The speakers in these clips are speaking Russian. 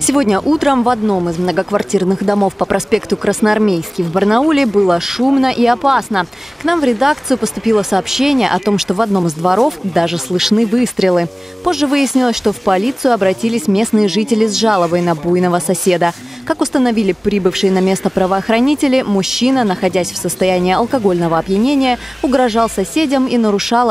Сегодня утром в одном из многоквартирных домов по проспекту Красноармейский в Барнауле было шумно и опасно. К нам в редакцию поступило сообщение о том, что в одном из дворов даже слышны выстрелы. Позже выяснилось, что в полицию обратились местные жители с жалобой на буйного соседа. Как установили прибывшие на место правоохранители, мужчина, находясь в состоянии алкогольного опьянения, угрожал соседям и нарушал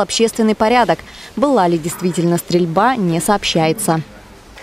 общественный порядок. Была ли действительно стрельба, не сообщается.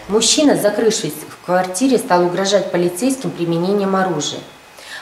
Мужчина, закрывшись в квартире, стал угрожать полицейским применением оружия.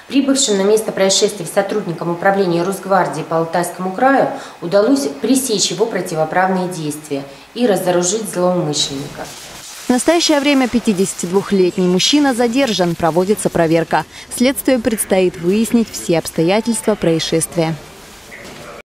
Прибывшим на место происшествия сотрудникам управления Росгвардии по Алтайскому краю удалось пресечь его противоправные действия и разоружить злоумышленника. В настоящее время 52-летний мужчина задержан, проводится проверка. Следствию предстоит выяснить все обстоятельства происшествия.